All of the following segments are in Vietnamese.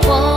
我。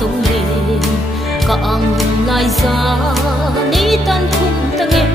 Sống lên. Cả ang lai ra ni tan thum ta nghe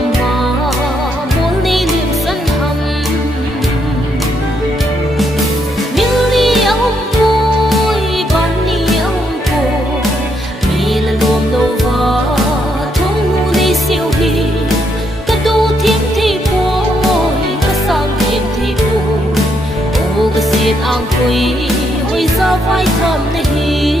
ang quý, hồi do vai thầm hi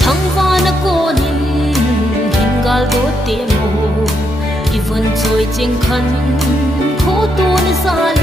thăng va na cô nín hin gal do tiêm mồ even trôi trên khăn khổ tu na